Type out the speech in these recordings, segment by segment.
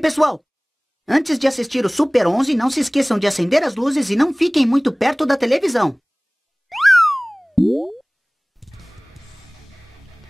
Oi, pessoal! Antes de assistir o Super 11, não se esqueçam de acender as luzes e não fiquem muito perto da televisão.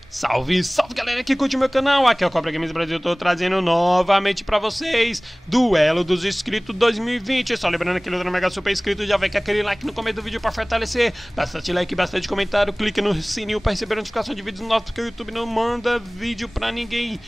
Salve, salve galera que curte meu canal, aqui é o Cobra Games Brasil, tô trazendo novamente pra vocês Duelo dos Inscritos 2020 Só lembrando que ele é mega super inscrito, já vai com aquele like no começo do vídeo pra fortalecer Bastante like, bastante comentário, clique no sininho pra receber notificação de vídeos novos Porque o YouTube não manda vídeo pra ninguém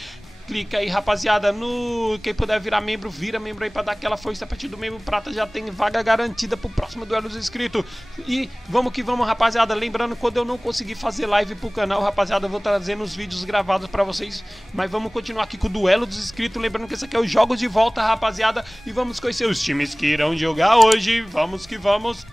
clica aí, rapaziada, no quem puder virar membro, vira membro aí para dar aquela força a partir do membro prata já tem vaga garantida pro próximo duelo dos inscritos. E vamos que vamos, rapaziada, lembrando quando eu não conseguir fazer live pro canal, rapaziada, eu vou trazendo os vídeos gravados para vocês, mas vamos continuar aqui com o duelo dos inscritos, lembrando que esse aqui é o jogos de volta, rapaziada, e vamos conhecer os times que irão jogar hoje. Vamos que vamos.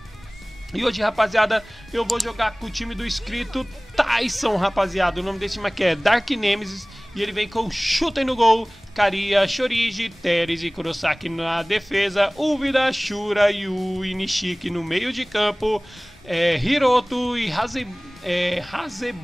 E hoje, rapaziada, eu vou jogar com o time do inscrito Tyson, rapaziada. O nome desse time aqui é Dark Nemesis. E ele vem com Chutem no gol, Karia, Shoriji, Teres e Kurosaki na defesa, Uvida, Shura e o Inishiki no meio de campo, é, Hiroto e Haze, é, Haze,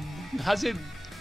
Haze,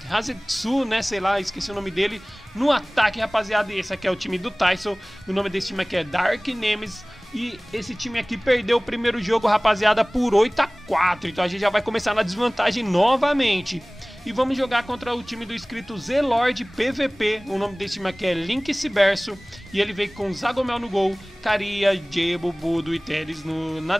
Hazetsu, né, sei lá, esqueci o nome dele, no ataque, rapaziada, e esse aqui é o time do Tyson, o nome desse time aqui é Dark Nemesis, e esse time aqui perdeu o primeiro jogo, rapaziada, por 8 a 4 então a gente já vai começar na desvantagem novamente. E vamos jogar contra o time do inscrito Zelord PVP. O nome desse time aqui é Link Ciberso. E ele veio com Zagomel no gol, Caria, Jebo, Budo e Teres no, na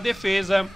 defesa.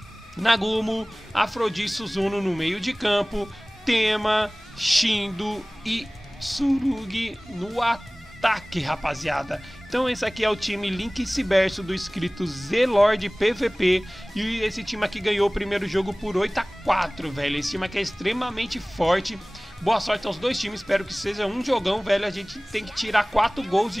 Nagumo, Afrodite Suzuno no meio de campo. Tema, Shindo e Surugi no ataque, rapaziada. Então esse aqui é o time Link Ciberso do inscrito Zelord PVP e esse time aqui ganhou o primeiro jogo por 8 a 4, velho. Esse time aqui é extremamente forte. Boa sorte aos dois times, espero que seja um jogão, velho. A gente tem que tirar 4 gols de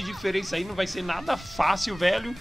diferença aí, não vai ser nada fácil, velho.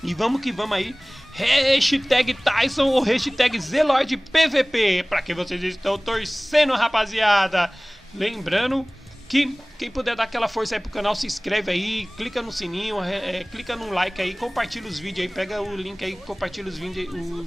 E vamos que vamos aí. Hashtag Tyson ou hashtag Zelord PVP. Pra que vocês estão torcendo, rapaziada. Lembrando que quem puder dar aquela força aí pro canal, se inscreve aí, clica no sininho, é, clica no like aí, compartilha os vídeos aí, pega o link aí, compartilha os vídeos os,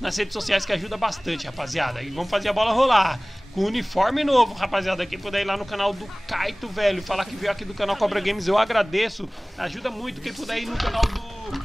nas redes sociais que ajuda bastante, rapaziada. E vamos fazer a bola rolar. Com uniforme novo, rapaziada. Quem puder ir lá no canal do Kaito, velho, falar que veio aqui do canal Cobra Games, eu agradeço. Ajuda muito. Quem puder ir no canal do.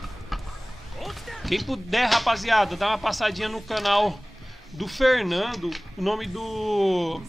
Quem puder, rapaziada, dar uma passadinha no canal do Fernando. O nome do.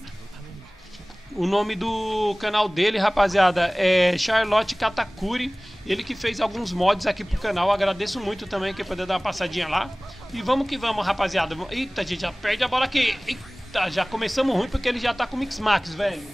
O nome do canal dele, rapaziada, é Charlotte Katakuri. Ele que fez alguns mods aqui pro canal. Agradeço muito também que poder dar uma passadinha lá. E vamos que vamos, rapaziada. Eita, gente já perde a bola aqui. Eita, já começamos ruim porque ele já tá com Mix Max, velho.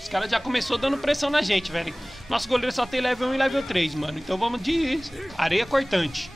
Os caras já começou dando pressão na gente, velho. Nosso goleiro só tem level 1 e level 3, mano. Então vamos de areia cortante.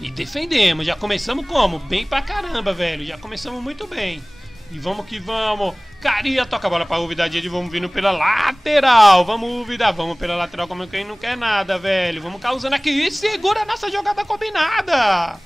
E defendemos, já começamos como? Bem pra caramba, velho. Já começamos muito bem. E vamos que vamos. Caria toca a bola pra Uvidade, vamos vindo pela lateral. Vamos, Uvida, vamos pela lateral como quem não quer nada, velho. Vamos causando aqui e segura a nossa jogada combinada.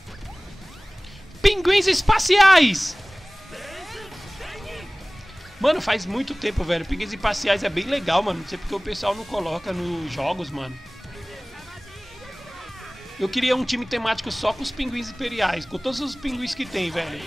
Pinguins espaciais. Mano, faz muito tempo, velho. Pinguins espaciais é bem legal, mano. Não sei porque o pessoal não coloca nos jogos, mano. Eu queria um time temático só com os pinguins imperiais, com todos os pinguins que tem, velho.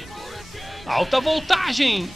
Alta voltagem!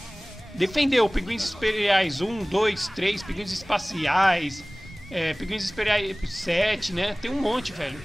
Defendeu, pinguins imperiais 1, 2, 3, pinguins espaciais, é, pinguins imperiais 7, né? Tem um monte, velho.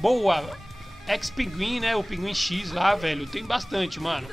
Boa! Ex-pinguim, né? O pinguim X lá, velho. Tem bastante, mano.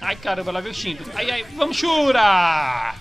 Ai, caramba, lá veio o Shindo. Ai, ai, vamos, Shura!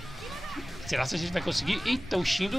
Será que a gente vai conseguir? Eita, o Shindo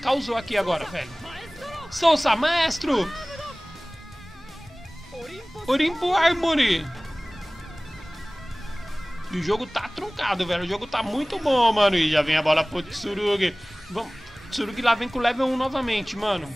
causou aqui agora, velho. Sousa, maestro! Orimpo Armory. E o jogo tá truncado, velho. O jogo tá muito bom, mano. E já vem a bola pro Tsurugi. Vamos. Tsurugi lá vem com level 1 novamente, mano.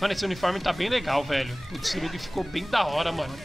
Mano, esse uniforme tá bem legal, velho. O Tsurugi ficou bem da hora, mano.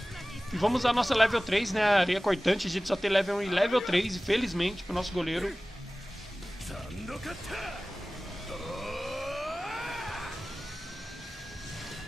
E vamos usar nossa level 3, né? Areia cortante. A gente só tem level 1 e level 3. Infelizmente, pro nosso goleiro.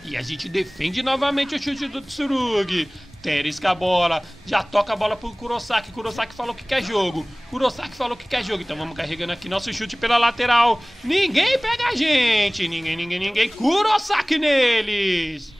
E a gente defende novamente o chute do Tsurugi. Teres com a bola, já toca a bola pro Kurosaki. Kurosaki falou que quer jogo. Kurosaki falou que quer jogo. Então vamos carregando aqui nosso chute pela lateral. Ninguém pega a gente. Ninguém, ninguém, ninguém. Kurosaki neles.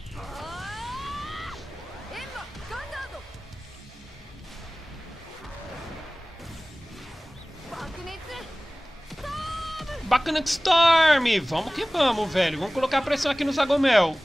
Bacana Storm, vamos que vamos, velho. Vamos colocar pressão aqui no Zagomel.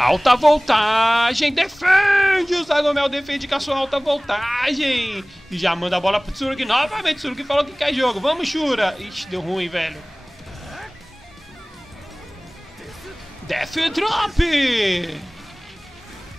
Alta voltagem, defende! O Zagomel defende com a sua alta voltagem. E já manda a bola pro Tsurugi novamente. Tsurugi falou que quer jogo. Vamos, Shura. Ixi, deu ruim, velho. Death Drop!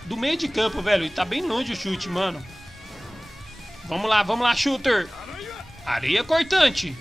Do meio de campo, velho. E tá bem longe o chute, mano. Vamos lá, vamos lá, shooter. Areia cortante.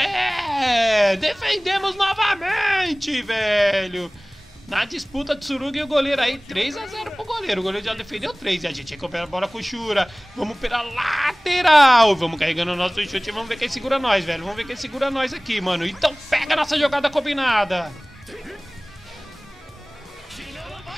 É! Defendemos novamente, velho. Na disputa de Suruga e o goleiro aí, 3x0 pro goleiro. O goleiro já defendeu 3 e a gente recupera a bola com o Shura. Vamos pela lateral. Vamos carregando o nosso chute. Vamos ver quem segura nós, velho. Vamos ver quem segura nós aqui, mano. Então pega a nossa jogada combinada.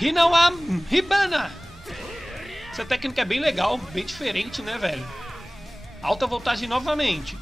Hinawam Hibana. Essa técnica é bem legal, bem diferente, né, velho? Alta voltagem novamente.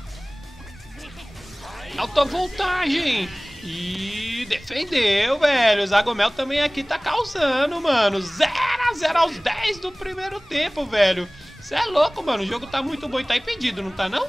Alta voltagem. E defendeu, velho. O Zagomel também aqui tá causando, mano. 0x0 aos 10 do primeiro tempo, velho. Você é louco, mano. O jogo tá muito bom e tá impedido, não tá não?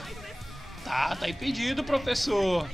Tá, tá impedido, professor.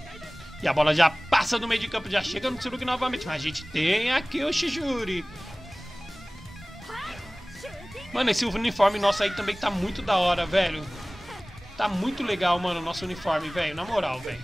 E a bola já passa no meio de campo, já chega no Tsurugi novamente. Mas a gente tem aqui o Shijuri. Mano, esse uniforme nosso aí também tá muito da hora, velho. Tá muito legal, mano, o nosso uniforme, velho. Na moral, velho.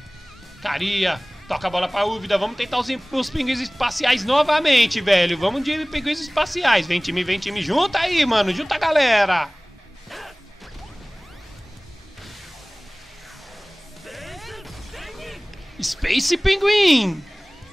Toca a bola pra Úvida. Vamos tentar os, os pinguins espaciais novamente, velho. Vamos de pinguins espaciais. Vem time, vem time. Junta aí, mano. Junta a galera. Space Pinguim!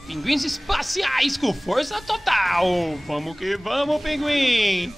Pinguins espaciais com força total! Vamos que vamos, pinguim!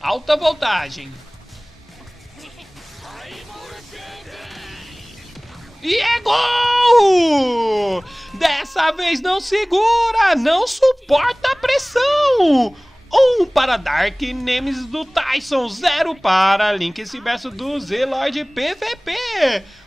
Alta voltagem! E é gol! Dessa vez não segura, não suporta a pressão! Um para Dark Nemesis do Tyson, zero para Link verso do Zelord PVP.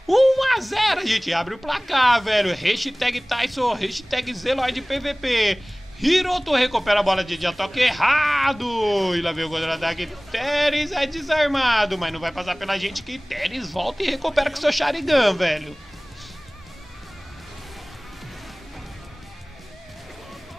1 a 0 a gente abre o placar, velho. Hashtag Tyson, hashtag Zelord PVP. Hiroto recupera a bola de dia toque errado. E lá vem o Dark. Teres é desarmado, mas não vai passar pela gente que Teres volta e recupera com seu Sharingan, velho.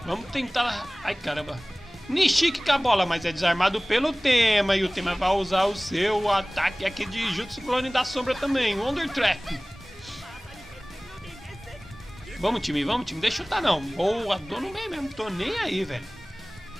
Vamos tentar... Ai, caramba. Nishiki com a bola, mas é desarmado pelo Tema. E o Tema vai usar o seu ataque aqui de Jutsu Clone da Sombra também. Wonder Trap. Vamos, time, vamos, time. Deixa eu chutar, não. Boa, dou no meio mesmo. Tô nem aí, velho.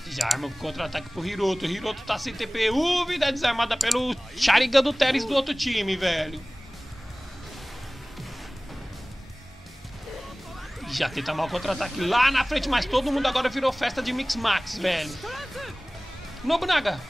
Já arma o contra-ataque pro Hiroto. Hiroto tá sem TPU. Vida desarmada pelo Sharingan do Teres do outro time, velho. Já tenta mal contra-ataque lá na frente, mas todo mundo agora virou festa de Mix Max, velho. Nobunaga.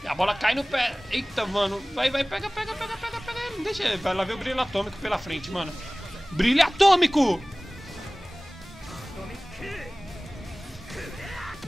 E a bola cai no pé. Eita, mano. Vai, vai, pega, pega, pega, pega, pega. Deixa. Vai lá ver o brilho atômico pela frente, mano. Brilho atômico!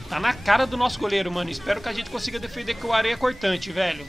Tá na cara do nosso goleiro, mano. Espero que a gente consiga defender com o areia cortante, velho.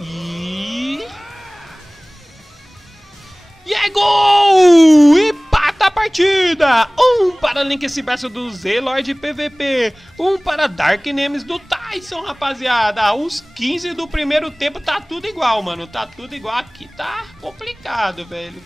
E... E é gol! Empata a partida! Um para Link Cyberso do Z-Lord PVP. Um para Dark Names do Tyson, rapaziada. Os 15 do primeiro tempo tá tudo igual, mano. Tá tudo igual. Aqui tá complicado, velho.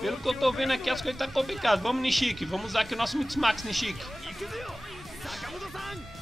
Pelo que eu tô vendo aqui, as coisas tá complicadas. Vamos, Nishiki. Vamos usar aqui o nosso Mix Max, Nishiki.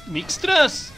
Mix Trans.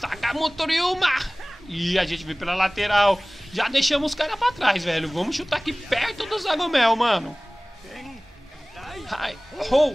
Sakamoto Ryuma! E a gente vem pela lateral. Já deixamos os caras pra trás, velho. Vamos chutar aqui perto do Zagomel, mano. Ai, oh.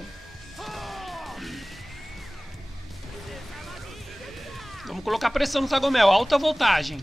Vamos colocar pressão no Zagomel. Alta voltagem.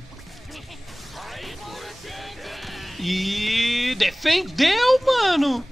E defendeu, mano.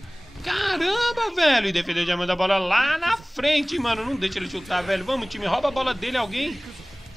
Caramba, velho. E defendeu de manda a bola lá na frente, mano. Não deixa ele chutar, velho. Vamos, time. Rouba a bola dele, alguém.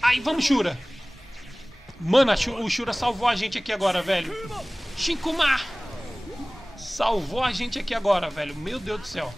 Aí, vamos, Shura. Mano, o Shura salvou a gente aqui agora, velho. Shinkumar. Salvou a gente aqui agora, velho. Meu Deus do céu.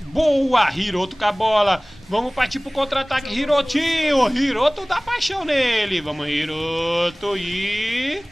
Boa, Hiroto com a bola. Vamos partir pro contra-ataque. Hirotinho. Hiroto dá paixão nele. Vamos, Hiroto. E...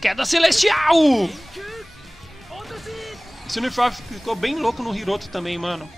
Queda Celestial. Esse uniforme ficou bem louco no Hiroto também, mano.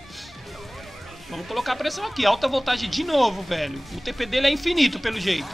Vamos colocar pressão aqui. Alta voltagem de novo, velho. O TP dele é infinito, pelo jeito.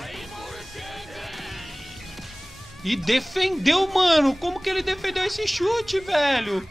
E defendeu, mano. Como que ele defendeu esse chute, velho?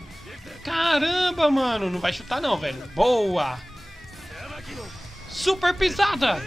Caramba, mano. Não vai chutar não, velho. Boa. Super pisada.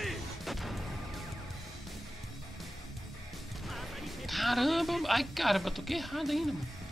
Caramba. Ai, caramba. Toquei errado ainda, mano.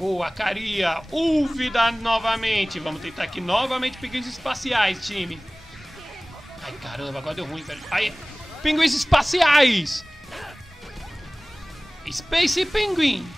Boa, Caria. Úvida novamente. Vamos tentar aqui novamente pinguins espaciais, time. Ai, caramba. Agora deu ruim, velho. Ai, pinguins espaciais. Space Penguin.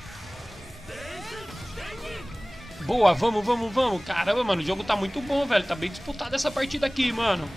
Boa, vamos, vamos, vamos. Caramba, mano, o jogo tá muito bom, velho. Tá bem disputado essa partida aqui, mano.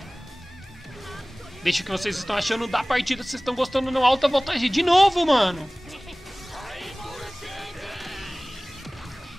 Deixa o que vocês estão achando da partida. Vocês estão gostando no alta voltagem de novo, mano.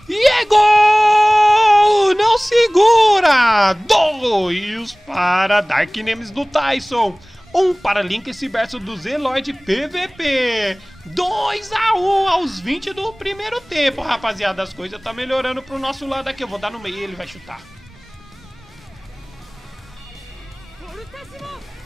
E é gol! Não segura! Dois para Dark Names do Tyson. Um para Link versus do Zeloid PVP. 2 a 1 um aos 20 do primeiro tempo, rapaziada. As coisas tá melhorando pro nosso lado aqui. Eu vou dar no meio e ele vai chutar.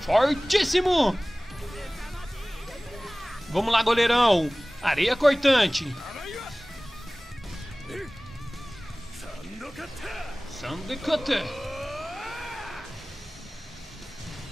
Fortíssimo! Vamos lá, goleirão. Areia cortante. Sandecutter.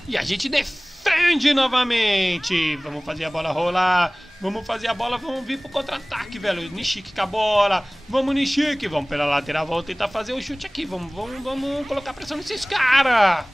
E a gente defende novamente. Vamos fazer a bola rolar. Vamos fazer a bola, vamos vir pro contra-ataque, velho. Nishiki com a bola. Vamos, Nishiki. Vamos pela lateral, vamos tentar fazer o chute aqui. Vamos, vamos, vamos colocar pressão nesses caras.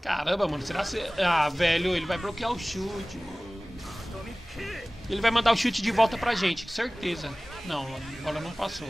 Caramba, mano. Será que... Ah, velho, ele vai bloquear o chute, Ele vai mandar o chute de volta pra gente, certeza. Não, a bola não passou.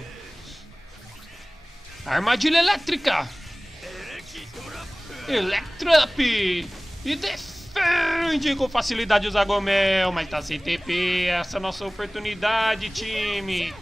Armadilha elétrica. Electrup! E defende com facilidade o Zagomel, mas tá sem TP. Essa é a nossa oportunidade, time.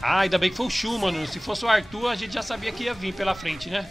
Ah, ainda bem que foi o Shu, mano. Se fosse o Arthur, a gente já sabia que ia vir pela frente, né?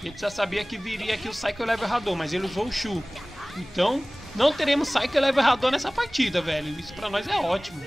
A gente já sabia que viria aqui o Psycho Level Radon, mas ele usou o Shu. Então, não teremos Psycho Level nessa partida, velho. Isso pra nós é ótimo.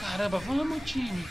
Caramba, vamos, time.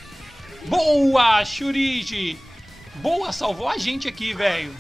Boa, Shuriji! Boa, salvou a gente aqui, velho.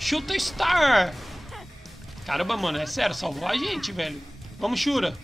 Chuta Star! Caramba, mano, é sério, salvou a gente, velho. Vamos, Shura.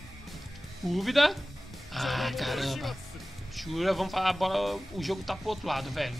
Dúvida. Ah, caramba. Shura, vamos falar, bola, o jogo tá pro outro lado, velho.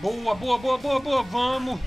Boa, boa, boa, boa, boa, vamos.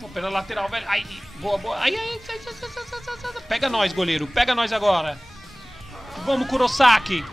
Vou pela lateral, velho. Ai, boa, boa. Ai, ai, Pega nós, goleiro. Pega nós agora. Vamos, Kurosaki.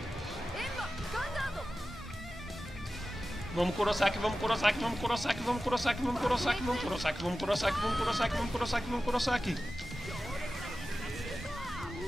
Vamos Kurosaki, vamos Kurosaki, vamos Kurosaki, vamos Kurosaki, vamos Kurosaki, vamos Kurosaki, vamos Kurosaki, vamos Kurosaki, vamos Kurosaki, vamos Kurosaki.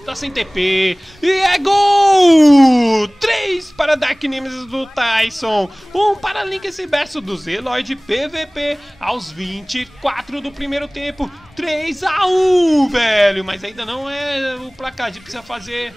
Tá sem TP. E é gol! 3 para Dark Nemesis do Tyson. 1 para Link verso do Zeloid PVP aos 24 do primeiro tempo. 3 a 1, velho. Mas ainda não é o placar. A gente precisa fazer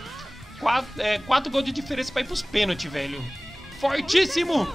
4, é, 4 gols de diferença para ir pros pênaltis, velho. Fortíssimo!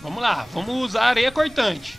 Vamos lá, vamos usar areia cortante.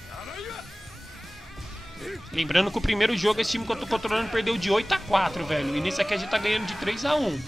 Lembrando que o primeiro jogo esse time que eu tô controlando perdeu de 8 a 4, velho. E nesse aqui a gente tá ganhando de 3 a 1.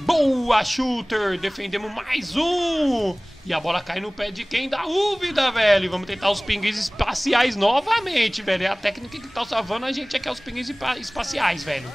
Boa, shooter! Defendemos mais um! E a bola cai no pé de quem? Da Úvida, velho! Vamos tentar os pinguins espaciais novamente, velho. É a técnica que tá salvando a gente aqui, é os pinguins espaciais, velho.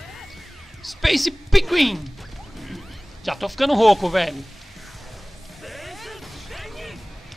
Space Penguin! Já tô ficando rouco, velho.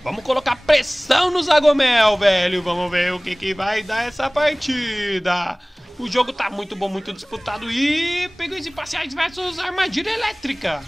Vamos colocar pressão no Zagomel, velho. Vamos ver o que, que vai dar essa partida. O jogo tá muito bom, muito disputado. E pegões imparciais versus armadilha elétrica.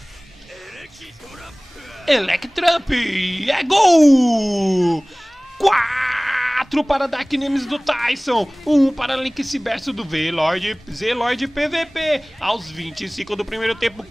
Electrump. É gol! 4 para Dark Names do Tyson. 1 um para Link Ciberso do V-Lord. Z-Lord PVP. Aos 25 do primeiro tempo.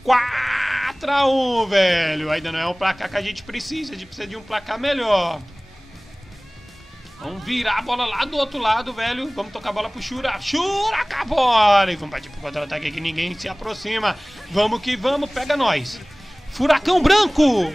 4 4x1, velho. Ainda não é um placar que a gente precisa. A gente precisa de um placar melhor. Vamos virar a bola lá do outro lado, velho. Vamos tocar a bola pro Shura. Shura com a bola. E vamos partir pro contra-ataque que ninguém se aproxima. Vamos que vamos, pega nós. Furacão branco.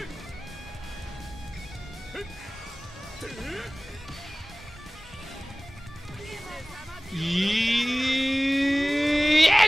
E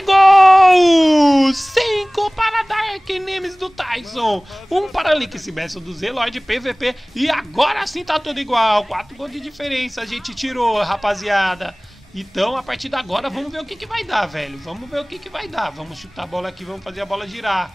gol! Cinco para Dark Nemes do Tyson, um para Link Bessa do Zeloid PVP e agora sim tá tudo igual. Quatro gols de diferença a gente tirou, rapaziada. Então, a partir de agora, vamos ver o que, que vai dar, velho. Vamos ver o que, que vai dar. Vamos chutar a bola aqui, vamos fazer a bola girar.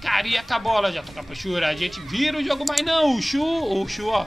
Caria com a bola, já toca pro Shura. A gente vira o jogo, mas não. O Shu, o Shu, ó.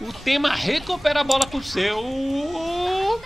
O tema recupera a bola com o seu.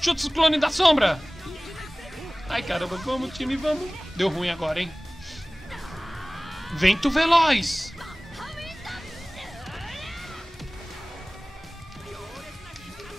Chutes clone da sombra. Ai, caramba, vamos, time, vamos. Deu ruim agora, hein? Vento veloz.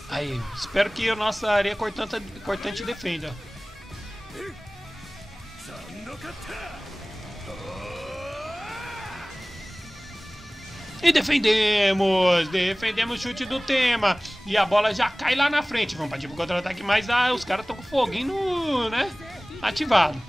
Aí, espero que a nossa areia cortante, cortante defenda. E defendemos! Defendemos o chute do tema. E a bola já cai lá na frente. Vamos partir pro contra-ataque, mas ah, os caras estão com foguinho no, né? Ativado.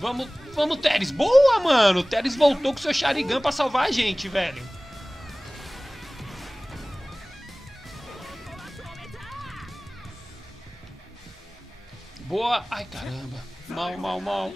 Vamos, vamos, Teres. Boa, mano! Teres voltou com seu Sharingan pra salvar a gente, velho. Boa. Ai, caramba. Mal, mal, mal.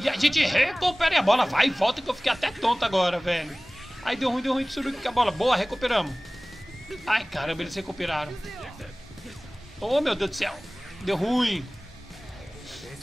E a gente recupera a bola. Vai e volta que eu fiquei até tonto agora, velho. Ai, deu ruim, deu ruim de Suruki com a bola. Boa, recuperamos. Ai, caramba, eles recuperaram. Oh, meu Deus do céu. Deu ruim.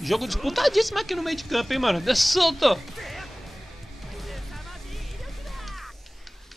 Jogo disputadíssimo aqui no meio de campo, hein, mano. De solto.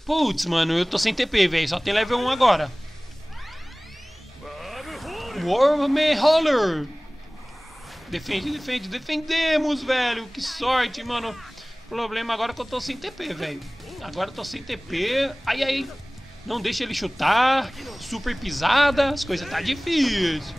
Putz, mano, eu tô sem TP, velho. Só tem level 1 agora. Wormholer. Defende, defende. Defendemos, velho. Que sorte, mano. Problema agora é que eu tô sem TP, velho. Agora tô sem TP. Aí, aí. Não deixa ele chutar. Super pisada. As coisas tá difícil.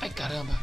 Ai, caramba.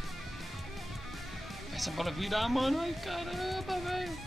Essa bola virar, mano. Ai, caramba, velho.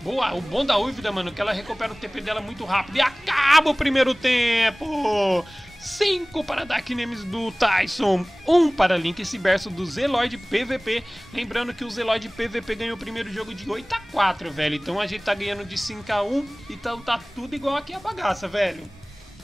Boa, o bom da Uivida, mano, que ela recupera o TP dela muito rápido. E acaba o primeiro tempo. 5 para Dark Names do Tyson, 1 um para Link Ciberso do Zeloid PVP. Lembrando que o Zeloid PVP ganhou o primeiro jogo de 8 a 4, velho. Então a gente tá ganhando de 5 a 1, então tá tudo igual aqui a bagaça, velho.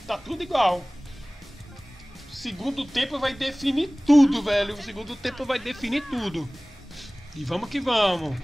Tá tudo igual. Segundo tempo vai definir tudo, velho. O segundo tempo vai definir tudo. E vamos que vamos.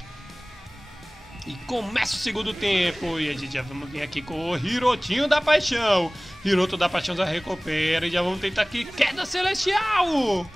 E começa o segundo tempo. E a gente já vamos vir aqui com o Hirotinho da Paixão. Hiroto da Paixão já recupera. E já vamos tentar aqui. Queda Celestial!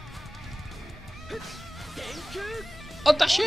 Otashi!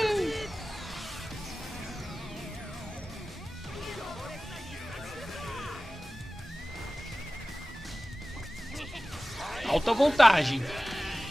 Alta voltagem.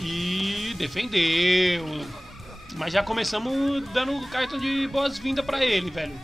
E defendeu. Mas já começamos dando cartão de boas-vindas pra ele, velho.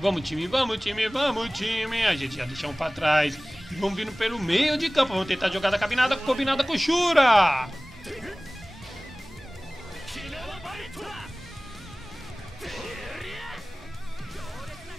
Vamos, time, vamos, time, vamos, time. A gente já deixou um pra trás. E vamos vindo pelo meio de campo. Vamos tentar jogar da cabinada combinada com o Shura.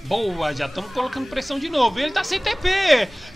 Boa, já estamos colocando pressão de novo. Ele tá sem TP.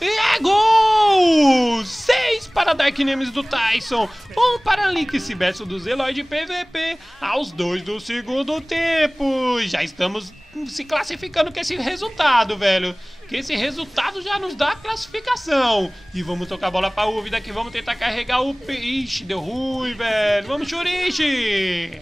E é gol! 6 para Dark Names do Tyson. 1 um para Link Cibesso do Zeloid PVP. Aos dois do segundo tempo. Já estamos se classificando com esse resultado, velho. Que esse resultado já nos dá a classificação. E vamos tocar a bola pra Uvida aqui. Vamos tentar carregar o... Ixi, deu ruim, velho. Vamos, Churichi.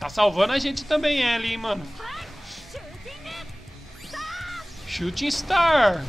Tá salvando a gente também, ele, hein, mano. Shooting Star.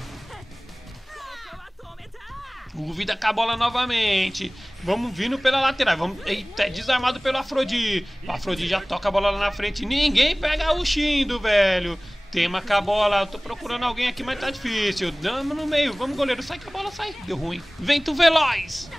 O Vida com a bola novamente. Vamos vindo pela lateral. Vamos, eita, é desarmado pelo Afrodite. O Afrodite já toca a bola lá na frente. Ninguém pega o Shindo, velho. Tema com a bola. tô procurando alguém aqui, mas tá difícil. Dama no meio. Vamos, goleiro. Sai com a bola, sai. Deu ruim. Vento veloz.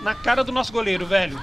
Na cara do nosso goleiro, velho.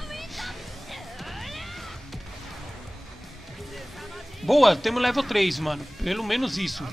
Boa, temos level 3, mano. Pelo menos isso.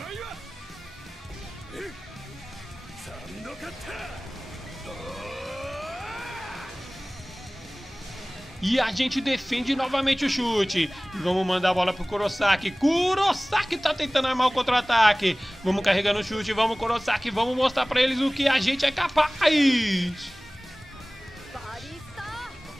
E a gente defende novamente o chute. Vamos mandar a bola pro Kurosaki. Kurosaki tá tentando armar o contra-ataque. Vamos carregando o chute, vamos Kurosaki, vamos mostrar pra eles o que a gente é capaz.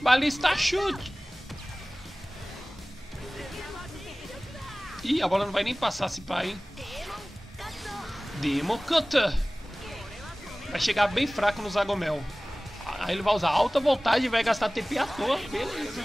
Balista chute. Ih, a bola não vai nem passar se pá, hein? Democanta. Vai chegar bem fraco no Zagomel. Aí ele vai usar alta voltagem e vai gastar TP à toa. Beleza.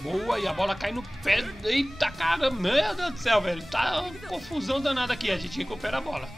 Boa, e a bola cai no pé. Eita, cara, meu Deus do céu, velho. Tá uma confusão danada aqui. A gente recupera a bola.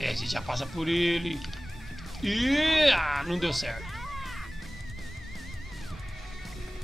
É, a gente já passa por ele. E ah, não deu certo.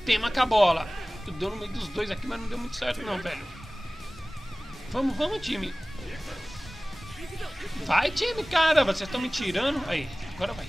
Tema com a bola. Deu no meio dos dois aqui, mas não deu muito certo não, velho. Vamos, vamos, time. Vai, time, cara. Vocês estão me tirando. Aí, agora vai.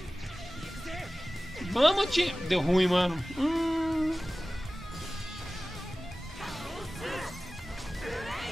Vamos, time. Deu ruim, mano. Hum.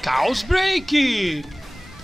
Chaos Break.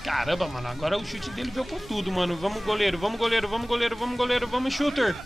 Caramba, mano. Agora o chute dele veio com tudo, mano. Vamos, goleiro. Vamos, goleiro. Vamos, goleiro. Vamos, goleiro. Vamos, shooter.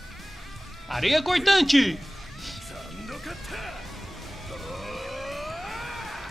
Areia cortante.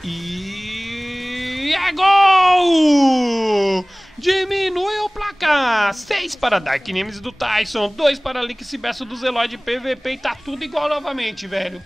E é gol! Diminui o placar. 6 para Dark Nemesis do Tyson, 2 para Link Cibesso do Zeloid PVP e tá tudo igual novamente, velho.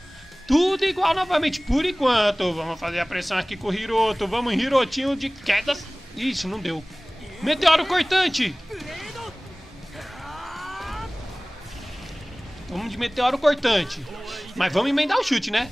Tudo igual novamente, por enquanto. Vamos fazer a pressão aqui com o Hiroto. Vamos, Hirotinho de quedas. Isso, não deu. Meteoro cortante. Vamos de meteoro cortante. Mas vamos emendar o chute, né?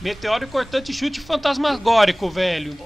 Meteoro cortante chute fantasmagórico, velho.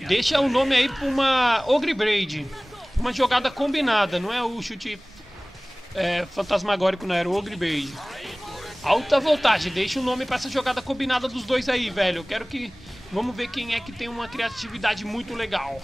Deixa o nome aí pra uma Ogre Braid. Uma jogada combinada, não é o chute é, fantasmagórico, não era o Ogre Braid. Alta voltagem, deixa o nome pra essa jogada combinada dos dois aí, velho. Eu quero que... Vamos ver quem é que tem uma criatividade muito legal.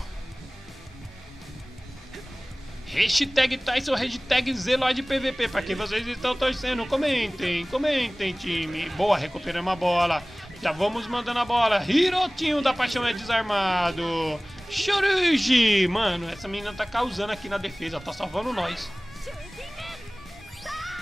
Hashtag Tyson, hashtag Zeloid PVP. Pra quem vocês estão torcendo, comentem, comentem, time. Boa, recuperamos a bola. Já vamos mandando a bola. Hirotinho da Paixão é desarmado. Shoruji! Mano, essa menina tá causando aqui na defesa. Tá salvando nós.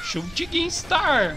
Shooting Star.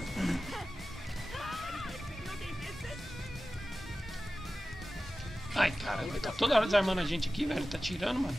Ai, caramba. Tá toda hora desarmando a gente aqui, velho. Tá tirando, mano.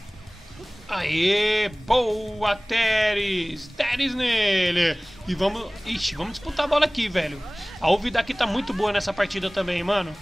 Aê, boa, Teres! Teres nele! E vamos... Ixi, vamos disputar a bola aqui, velho. A Uvi daqui tá muito boa nessa partida também, mano.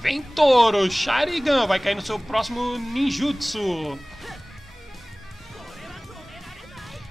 Vem, Toro! Sharingan vai cair no seu próximo ninjutsu.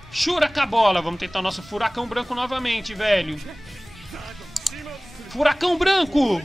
Shura com a bola. Vamos tentar o nosso furacão branco novamente, velho. Furacão branco!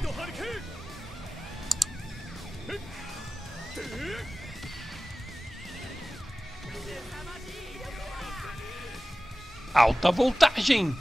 Alta voltagem.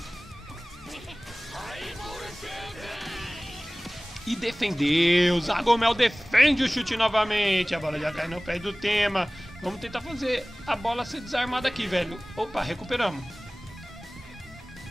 E defendeu. Zagomel defende o chute novamente. A bola já cai no pé do tema. Vamos tentar fazer a bola ser desarmada aqui, velho. Opa, recuperamos.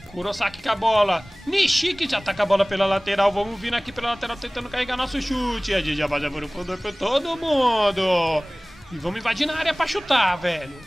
Kurosaki com a bola. Nishiki já tá com a bola pela lateral. Vamos vir aqui pela lateral tentando carregar nosso chute. A já vai por poder pra todo mundo. E vamos invadir na área pra chutar, velho.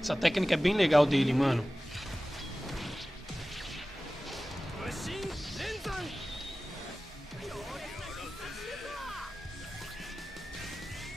Essa técnica é bem legal dele, mano.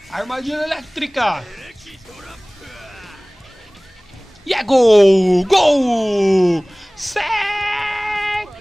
Armadilha elétrica! E é gol! Gol!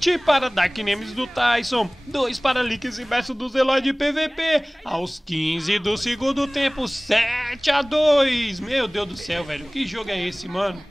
Sete para Dark Names do Tyson, dois para Lickes e Besto do Zeloy de PVP, aos 15 do segundo tempo, 7 a 2 Meu Deus do céu, velho, que jogo é esse, mano?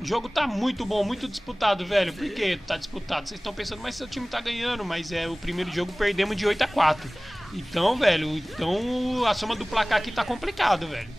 O jogo tá muito bom, muito disputado, velho. Por que tá disputado? Vocês estão pensando, mas seu time tá ganhando, mas é o primeiro jogo perdemos de 8 a 4 Então, velho, então a soma do placar aqui tá complicado, velho.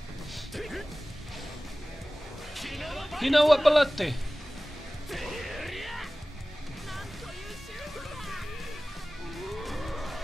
E não é.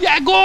E é gol!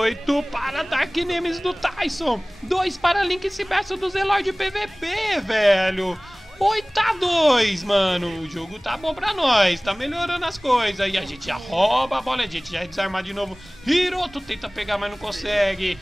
Oito para Dark Nemesis do Tyson. Dois para Link Ciberso do Zelord PVP, velho. 8x2, mano. O jogo tá bom pra nós. Tá melhorando as coisas. E a gente já rouba a bola. A gente já é desarmar de novo. Hiroto tenta pegar, mas não consegue.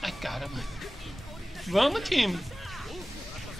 Ai, caramba. Vamos, time.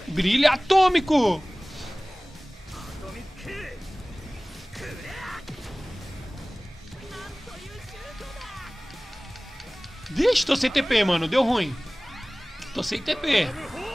Brilho atômico. Vixe, tô sem TP, mano. Deu ruim. Tô sem TP.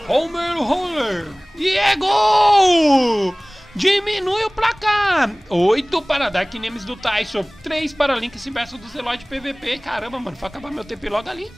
Homer Roller. E é gol! Diminui o placar. 8 para Dark Names do Tyson. 3 para Link Inverso do Zeloid PVP. Caramba, mano. Vai acabar meu TP logo ali.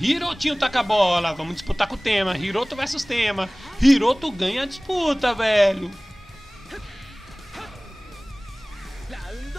Hirotinho taca a bola. Vamos disputar com o tema. Hiroto versus tema. Hiroto ganha a disputa, velho.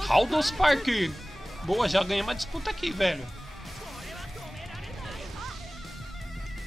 Haldos Park. Boa, já ganhei uma disputa aqui, velho.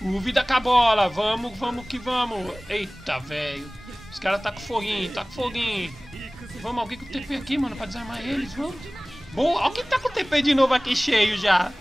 Uvida com a bola. Vamos, vamos que vamos. Eita, velho. Os caras tá com foguinho, tá com foguinho. Vamos, alguém com o TP aqui, mano, pra desarmar eles. Vamos. Boa, quem tá com o TP de novo aqui cheio já.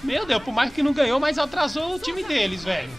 Meu Deus, por mais que não ganhou, mas atrasou o time deles, velho.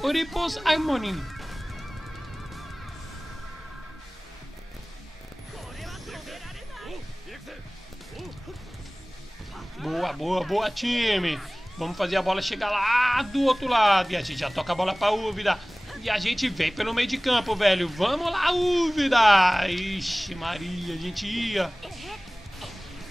Oripos Aimonin. Boa, boa, boa, time. Vamos fazer a bola chegar lá do outro lado. E a gente já toca a bola pra Úvida. E a gente vem pelo meio de campo, velho. Vamos lá, Úvida. Ixi, Maria, a gente ia.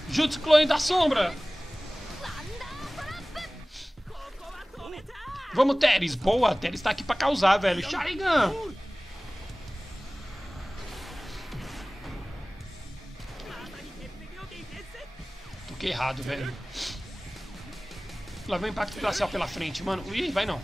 Jutsu Clone da Sombra. Vamos, Teres. Boa, Teres tá aqui pra causar, velho. Sharingan. Toquei errado, velho. Lá vem o Impacto Glacial pela frente, mano. Ih, vai não.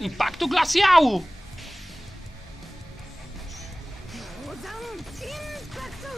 Impacto Glacial!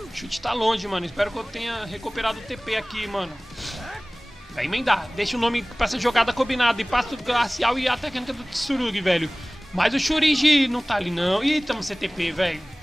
O chute tá longe, mano. Espero que eu tenha recuperado o TP aqui, mano. Vai emendar. Deixa o nome pra ser jogada combinado. Impacto Glacial e a técnica do Tsurugi, velho. Mas o Shuriji não tá ali, não. Ih, tamo CTP, velho.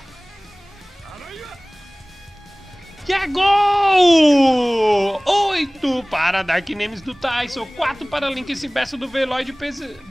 Que é gol! 8 para Dark Names do Tyson, 4 para Link Silvestre do Veloid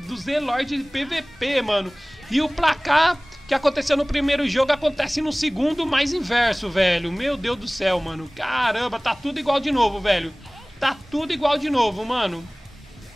do Zeloid PVP, mano. E o placar que aconteceu no primeiro jogo acontece no segundo, mais inverso, velho. Meu Deus do céu, mano. Caramba, tá tudo igual de novo, velho. Tá tudo igual de novo, mano.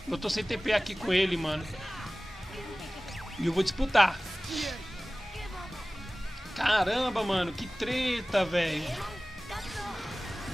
Eu tô sem TP aqui com ele, mano. E eu vou disputar. Caramba, mano, que treta, velho.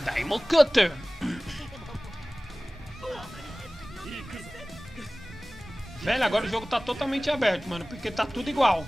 Diamond Cutter. Velho, agora o jogo tá totalmente aberto, mano, porque tá tudo igual.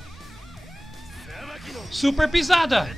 Super pisada.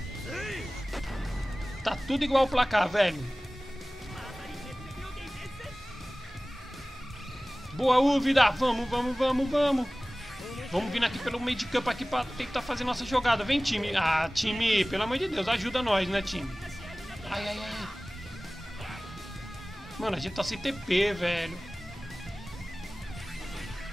Tá tudo igual o placar, velho. Boa, Uvida. Vamos, vamos, vamos, vamos. Vamos vir aqui pelo meio de campo aqui pra tentar fazer nossa jogada. Vem, time. Ah, time, pelo amor de Deus, ajuda nós, né, time? Ai, ai, ai. Mano, a gente tá sem TP, velho.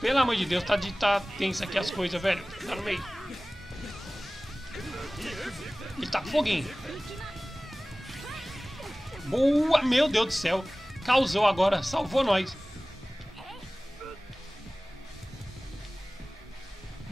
Pelo amor de Deus, tá, de, tá tensa aqui as coisas, velho. Tá no meio. Ele tá foguinho. Boa! Meu Deus do céu. Causou agora. Salvou nós.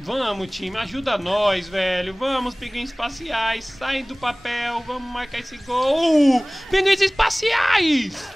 Vamos, time, ajuda nós, velho. Vamos, pinguins espaciais, saem do papel, vamos marcar esse gol. Uh, pinguins espaciais!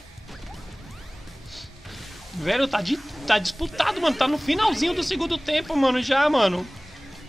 Velho, tá, de, tá disputado, mano. Tá no finalzinho do segundo tempo, mano, já, mano.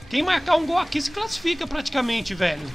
Quem marcar um gol aqui se classifica praticamente, velho.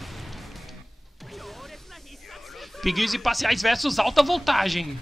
Pinguins espaciais versus alta voltagem.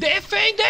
Defendeu!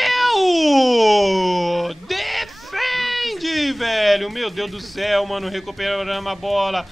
Defende, velho! Meu Deus do céu, mano. Recuperamos a bola.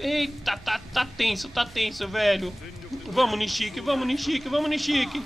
Eita, tá, tá tenso, tá tenso, velho. Vamos, Nishiki, vamos, Nishiki, vamos, Nishiki.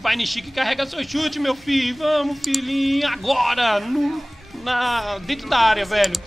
Vai, Nishiki, carrega seu chute, meu filho. Vamos, filhinho. Agora! No, na, dentro da área, velho.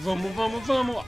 Vamos, vamos, vamos.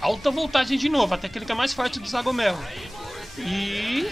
Alta voltagem de novo. A técnica mais forte do Zagomel. E...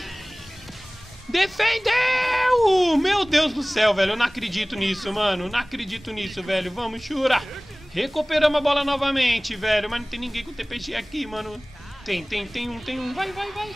Defendeu! Meu Deus do céu, velho. Eu não acredito nisso, mano. Não acredito nisso, velho. Vamos, Shura. Recuperamos a bola novamente, velho. Mas não tem ninguém com TPG aqui, mano. Tem, tem, tem um, tem um. Vai, vai, vai.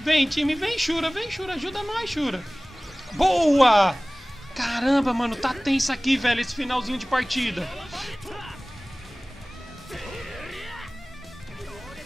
Vem, time. Vem, Shura. Vem, Shura. Ajuda nós, Shura. Boa! Caramba, mano. Tá tenso aqui, velho. Esse finalzinho de partida.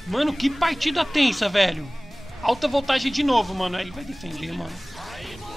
Mano, que partida tensa, velho. Alta voltagem de novo, mano. Ele vai defender, mano.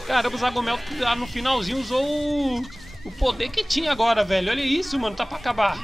Caramba, o Zagomel no finalzinho usou o, o poder que tinha agora, velho. Olha isso, mano. Tá pra acabar.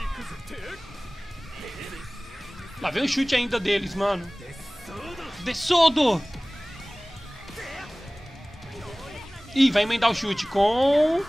Lá vem o chute ainda deles, mano. Dessodo! Ih, vai emendar o chute com...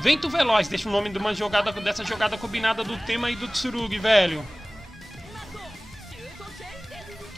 Vento Veloz. Deixa o nome de uma jogada, dessa jogada combinada do tema e do Tsurugi, velho.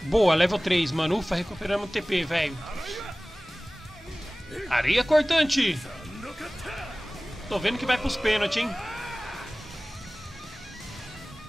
Boa, level 3, mano. Ufa, recuperamos TP, velho. Areia cortante. Tô vendo que vai pros pênaltis, hein?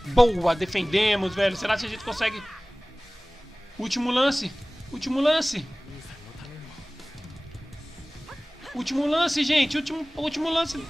Boa, defendemos, velho. Será que a gente consegue... Último lance. Último lance. Último lance, gente. Último, último lance.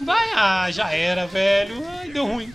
Vai. Ah, já era, velho. Ai, deu ruim.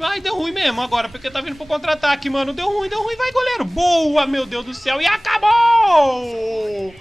Ai, deu ruim mesmo agora, porque tá vindo pro contra-ataque, mano. Deu ruim, deu ruim. Vai, goleiro. Boa, meu Deus do céu. E acabou!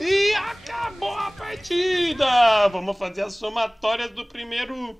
E acabou a partida! Vamos fazer as somatórias do primeiro...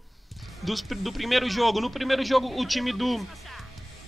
Do primeiro jogo. No primeiro jogo, o time do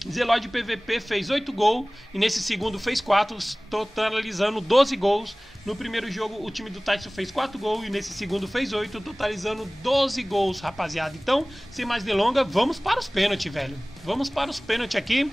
Zeloid PVP fez 8 gols e nesse segundo fez 4, totalizando 12 gols. No primeiro jogo, o time do Tyson fez 4 gols e nesse segundo fez 8, totalizando 12 gols, rapaziada. Então, sem mais delongas, vamos para os pênaltis, velho. Vamos para os pênaltis aqui.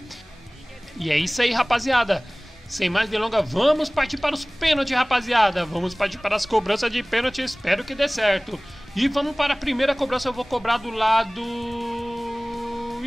E é isso aí, rapaziada. Sem mais delongas, vamos partir para os pênaltis, rapaziada. Vamos partir para as cobranças de pênalti, espero que dê certo. E vamos para a primeira cobrança, eu vou cobrar do lado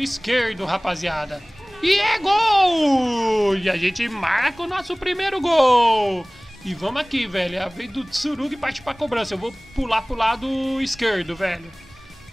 esquerdo, rapaziada. E é gol! E a gente marca o nosso primeiro gol. E vamos aqui, velho. É a vez do Tsurugi parte pra cobrança. Eu vou pular pro lado esquerdo, velho.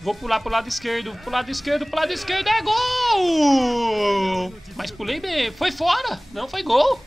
Vou pular pro lado esquerdo, pro lado esquerdo, pro lado esquerdo. É gol! Mas pulei bem. Foi fora. Não foi gol.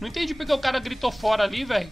Não entendi porque o cara gritou fora ali, velho.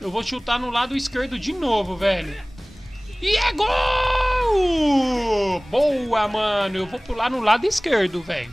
Eu vou chutar no lado esquerdo de novo, velho. E é gol! Boa, mano. Eu vou pular no lado esquerdo, velho.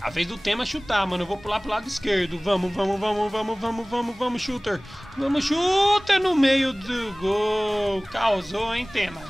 A vez do tema chutar, mano. Eu vou pular pro lado esquerdo. Vamos, vamos, vamos, vamos, vamos, vamos, vamos, shooter. Vamos, shooter no meio do gol. Causou, hein, tema?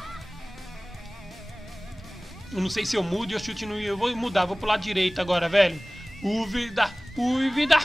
Eu não sei se eu mudo e eu chute no. Eu vou mudar, vou lado direito agora, velho. Uvida, uvida.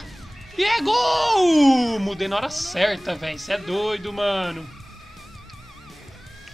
E é gol! Mudei na hora certa, velho. Isso é doido, mano.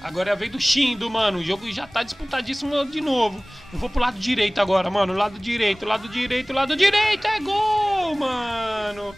Agora é a vez do Shindo, mano. O jogo já tá disputadíssimo de novo. Eu vou pro lado direito agora, mano. Lado direito, lado direito, lado direito. É gol, mano.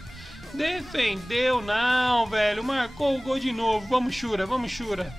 Defendeu, não, velho. Marcou o gol de novo. Vamos, Shura, vamos, Shura.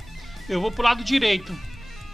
Eu vou pro lado direito.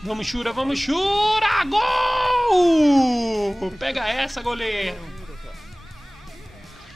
Vamos, Shura, vamos, Shura. Gol! Pega essa, goleiro.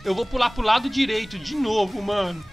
Eu vou pular pro lado direito de novo, mano.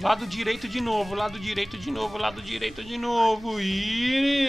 Lado direito de novo, lado direito de novo, lado direito de novo. E.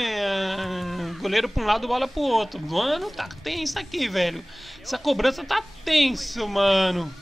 Goleiro pra um lado, bola pro outro. Mano, tá tenso aqui, velho. Essa cobrança tá tenso, mano.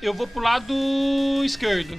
Eu vou pro lado esquerdo.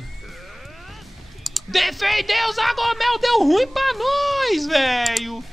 Defendeu, Zagomel! Deu ruim pra nós, velho!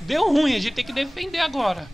Deu ruim, a gente tem que defender agora.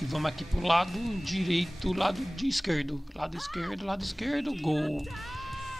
E vamos aqui pro lado direito, lado de esquerdo. Lado esquerdo, lado esquerdo, gol.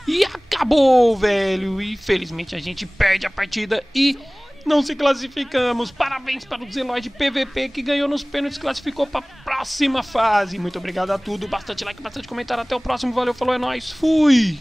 E acabou, velho. Infelizmente a gente perde a partida e não se classificamos. Parabéns para o Zeloid PVP que ganhou nos pênaltis, classificou para a próxima fase. Muito obrigado a tudo. Bastante like, bastante comentário. Até o próximo. Valeu, falou, é nóis. Fui!